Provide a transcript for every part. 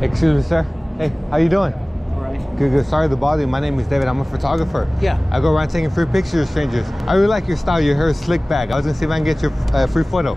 Excuse me, sir. Hey, how you doing? All right. Good, good. Sorry to bother you. My name is David. I'm a photographer. Yeah. I go around taking free pictures of strangers. I really like your style. Your hair is slick back. I was gonna see if I can get your uh, free photo.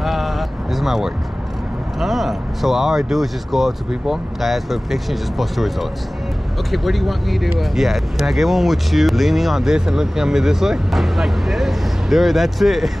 Uh, This is my work. ah. So all I do is just go up to people. I ask for a picture and just post the results. Okay, where do you want me to, uh, Yeah. Can I get one with you leaning on this and looking at me this way? like this? There, that's it.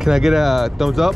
Can I get a thumbs up?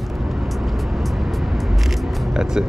That's it.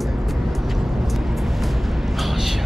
Oh, shit.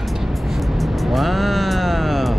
Wow.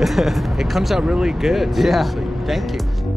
it comes out really good. Yeah. Thank you.